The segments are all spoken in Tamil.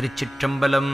திருச்சிற்றம்பலம்.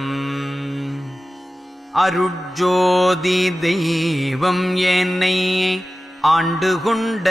அருட்ஜோதி தெய்வம் என்னை ஆண்டு கொண்ட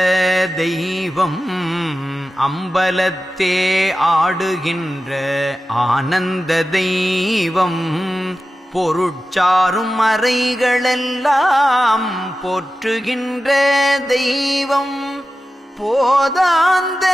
தெய்வம் அம்பலத்தே ஆடுகின்ற ஆனந்த தெய்வம். பொருட்சாரும் மறைகளெல்லாம் போற்றுகின்ற தெய்வம். போதாந்த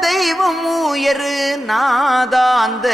தெய்வம் உயரு நாதாந்த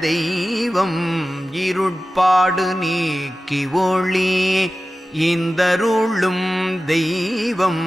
தெய்வம் இருட்பாடு நீக்கி ஒளி இந்தருளும் தெய்வம்.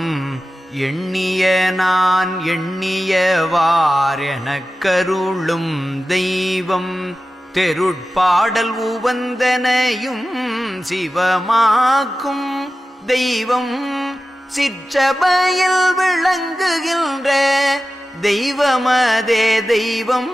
எண்ணிய நான் எண்ணியவார் எனக்கருளும் தெய்வம். தெருட்பாடல் உவந்தனையும் சிவமாக்கும் தெய்வம். சிற்றபையில் விளங்குகின்ற தெய்வமதே தெய்வம்.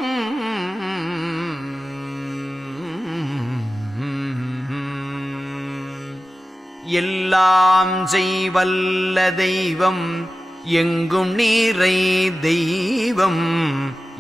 எல்லாம் செய்வல்ல தெய்வம் எங்கும் நீரை தெய்வம்.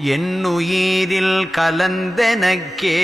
என்னுயிரில் கலந்தனக்கே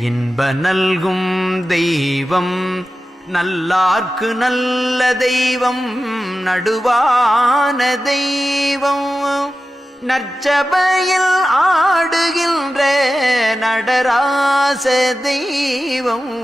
இன்ப நல்கும் தெய்வம். நல்லார்க்கு நல்ல தெய்வம் நடுவான தெய்வம். நற்சபையில் ஆடுகின்ற நடராச தெய்வம்.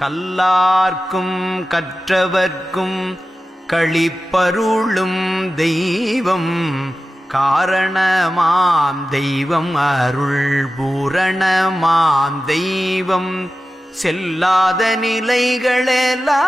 கல்லார்க்கும் கற்றவர்க்கும் கழிப்பருளும் தெய்வம். காரணமாம் தெய்வம் அருள் பூரணமாம் தெய்வம். செல்லாத நிலைகளெல்லாம்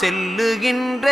செல்லுகின்ற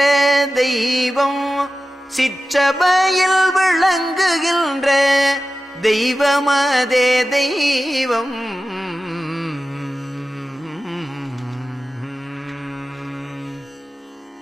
தெய்வம் சிற்றபையில் விளங்குகின்ற தெய்வமதே தெய்வம்.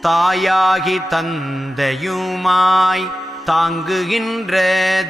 தாயாகி தந்தையுமாய் தாங்குகின்ற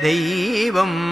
தெய்வம்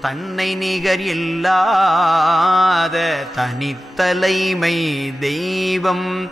தன்னை நிகர் இல்லாத தனித்தலைமை தெய்வம்.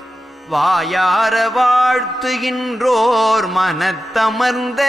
வாயார வாழ்த்துகின்றோர் மனத்தமர்ந்த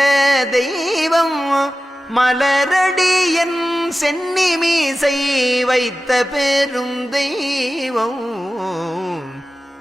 தெய்வம். மலரடியன் சென்னி மீசை வைத்த பெரும் தெய்வம்.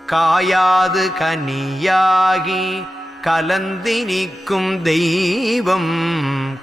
காயாது கனியாகி கலந்து நிற்கும் தெய்வம்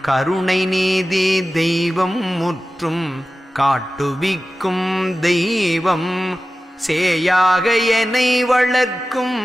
கருணை நீதி தெய்வம் முற்றும் காட்டுவிக்கும் தெய்வம் சேயாக என்னை வளர்க்கும்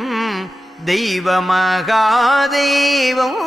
தெய்வமகா தெய்வம்.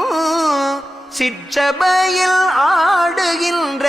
சிற்றபையில் ஆடுகின்ற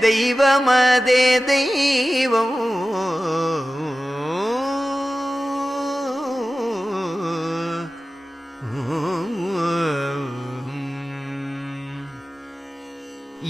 தெய்வமதே தெய்வம்.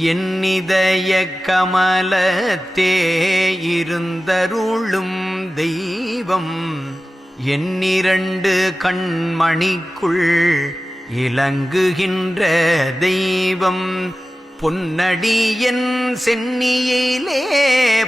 என்னிதய கமலத்தே இருந்தருளும் தெய்வம். எண்ணிரண்டு கண்மணிக்குள் இலங்குகின்ற தெய்வம். பொன்னடியன் சென்னியிலே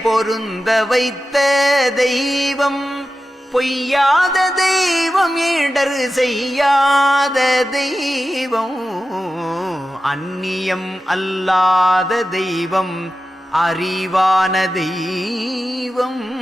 பொருந்த வைத்த தெய்வம். பொய்யாத தெய்வம் இடர் செய்யாத தெய்வம். அந்நியம் அல்லாத தெய்வம் அறிவான தெய்வம்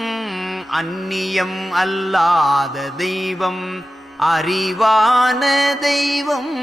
அந்நியம் அல்லாத தெய்வம் அறிவான தெய்வம்.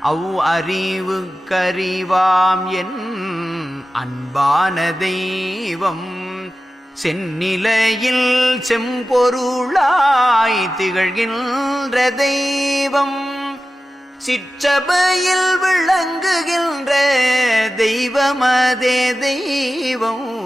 அவ் அறிவு கறிவாம் என் அன்பான தெய்வம். செந்நிலையில் செம்பொருளாய் திகழ்கின்ற தெய்வம். சிற்றபையில் விளங்குகின்ற தெய்வமதே தெய்வம்.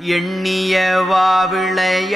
எண்ணிய வாவிளையாடென்றனை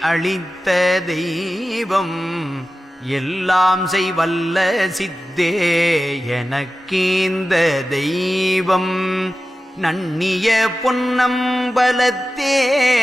அழித்த தெய்வம் எல்லாம் செய்வல்ல சித்தே எனக்கீந்த தெய்வம். நன்னிய பொன்னம்பலத்தே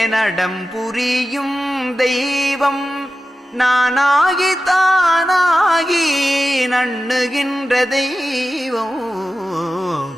நடம்புரியும் தெய்வம். நானாகி தானாகி நண்ணுகின்ற தெய்வம்.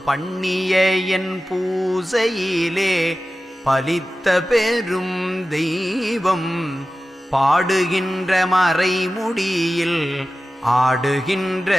பண்ணிய என் பூசையிலே பலித்த பெரும் தெய்வம். பாடுகின்ற மறைமுடியில் ஆடுகின்ற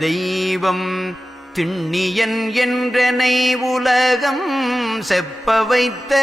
தெய்வம். திண்ணியன் என்றனை உலகம் செப்ப வைத்த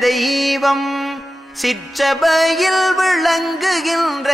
தெய்வம். சிற்றபையில் விளங்குகின்ற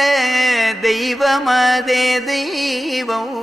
தெய்வமதே தெய்வம்.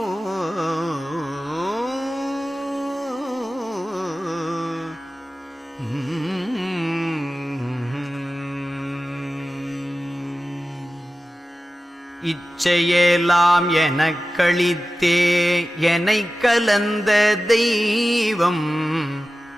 இச்சையெல்லாம் எனக்களித்தே எனைக் கலந்த தெய்வம்.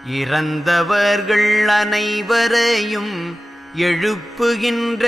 இறந்தவர்கள் அனைவரையும் எழுப்புகின்ற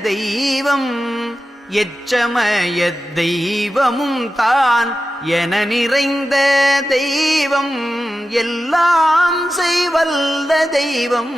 தெய்வம். எச்சமய தெய்வமும் தான் என நிறைந்த தெய்வம். எல்லாம் செய்வல்ல தெய்வம்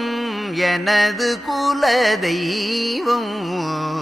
எனது குல தெய்வம்.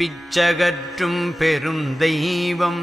பிச்சகற்றும் பெரும் தெய்வம்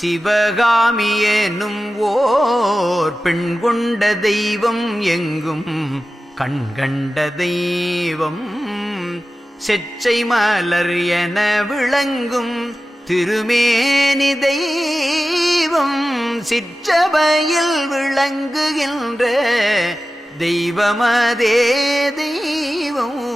சிவகாமியேனும் ஓர் பெண் கொண்ட தெய்வம் எங்கும் கண்கண்ட தெய்வம். செச்சை மலர் என விளங்கும் திருமேனி தெய்வம் சிற்றபையில் விளங்குகின்ற தெய்வமதே தெய்வம்.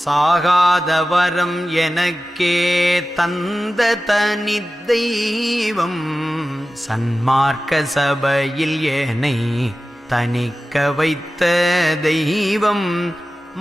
சாகாதவரம் எனக்கே தந்த தனி தெய்வம் சன்மார்க்க சபையில் ஏனை தனிக்க வைத்த தெய்வம்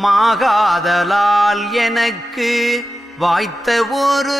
மாகாதலால் எனக்கு வாய்த்த ஒரு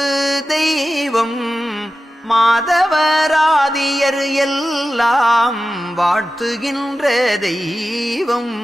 தெய்வம் மாதவராதியர் எல்லாம் வாழ்த்துகின்ற தெய்வம்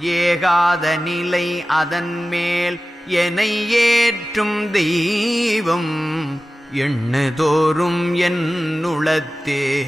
ஏகாத நிலை அதன் மேல் என்னை ஏற்றும் தெய்வம் எண்ணுதோறும் என் உளத்தே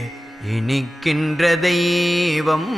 இனிக்கின்ற தெய்வம்.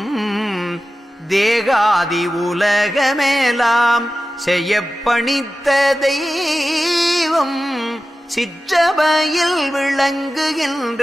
தேகாதி உலகமேலாம் செய்யப்பணித்த தெய்வம் சிற்றபையில் விளங்குகின்ற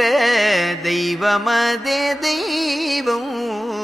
தெய்வமதே தெய்வம்.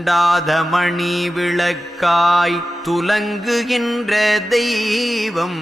தூண்டாத மணி விளக்காய் துலங்குகின்ற தெய்வம்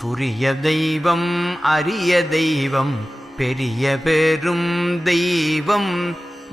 துரிய தெய்வம் அரிய தெய்வம் பெரிய பெரும் தெய்வம்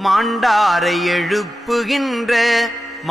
மாண்டாரை எழுப்புகின்ற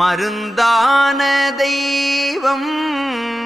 மருந்தான தெய்வம்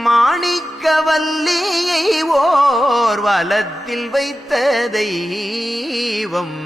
மாணிக்கவல்லியை ஓர் வலத்தில் வைத்த தெய்வம்.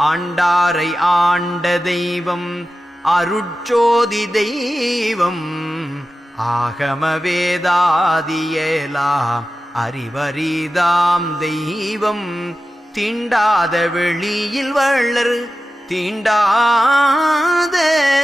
ஆண்டாரை ஆண்ட தெய்வம் அருட்சோதி தெய்வம். ஆகம வேதாதியலாம் அறிவரிதாம் தெய்வம். தீண்டாத வெளியில் வள்ளர் தீண்டாத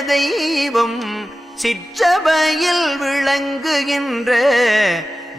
தெய்வம். சிற்றபையில் விளங்குகின்ற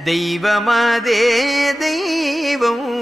தெய்வமதே தெய்வம்.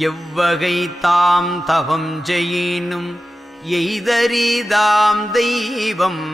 எவ்வகை தாம் தவம் செய்யினும் எய்தறிதாம் தெய்வம்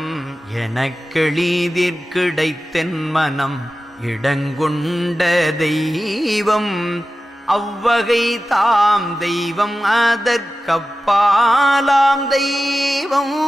எனக்கெளிதிற்கிடைத்தென் மனம் இடங்கொண்ட தெய்வம் அவ்வகை தாம் தெய்வம் அதற்கப்பாலாம் தெய்வம்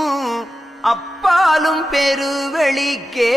அப்பாலும் பெருவெளிக்கே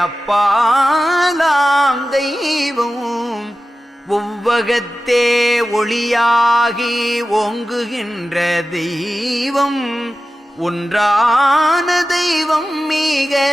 அப்பாலாம் தெய்வம் ஒவ்வகத்தே ஒளியாகி ஓங்குகின்ற தெய்வம் ஒன்றான தெய்வம் மிக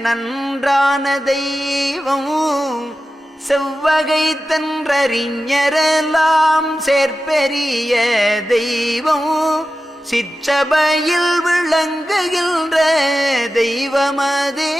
நன்றான தெய்வம். செவ்வகை தன்றறிஞரெல்லாம் சேர்ப்பெரிய தெய்வம். சிற்றபையில் விளங்குகின்ற தெய்வமதே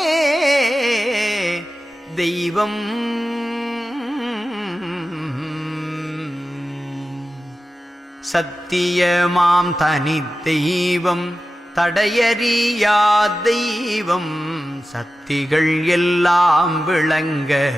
தெய்வம் சத்தியமாம் தனி தெய்வம் தடையறியா தெய்வம்? சக்திகள் எல்லாம் விளங்க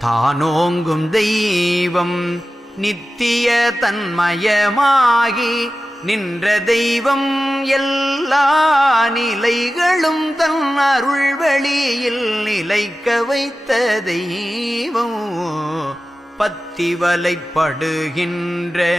தானோங்கும் தெய்வம். நித்திய தன்மயமாகி நின்ற தெய்வம் எல்லா நிலைகளும் தன் அருள் வெளியில் நிலைக்க வைத்த தெய்வம். பத்திவலைப்படுகின்ற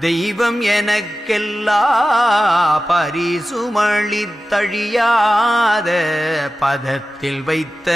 தெய்வம் எனக்கெல்லா பரிசுமளித்தழியாத பதத்தில் வைத்த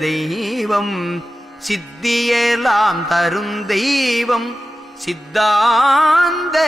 தெய்வம் சித்தியெல்லாம் தரும் தெய்வம் சித்தாந்த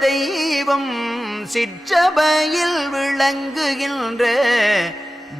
தெய்வம் சிற்றபையில் விளங்குகின்ற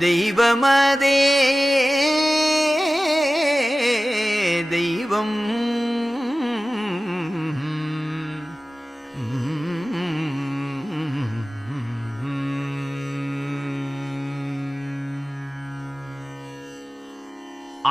தெய்வமதே. தெய்வம்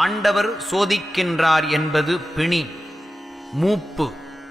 ஆண்டவர் சோதிக்கின்றார் என்பது பிணி மூப்பு.